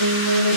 Mm-hmm.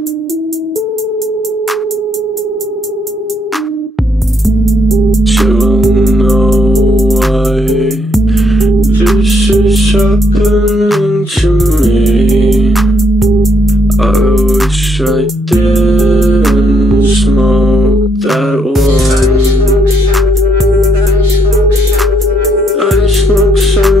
是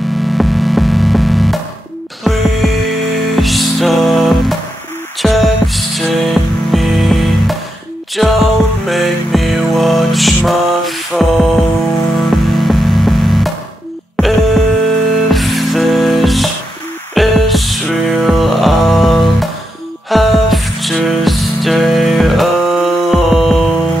stay alone.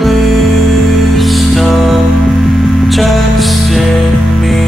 Please stop texting me.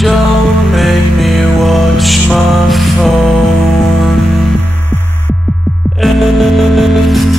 Don't make me watch my phone. If this is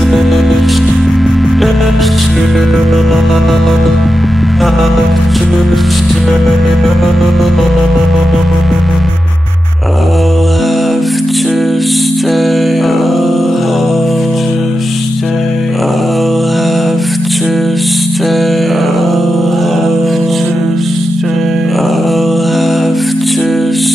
real,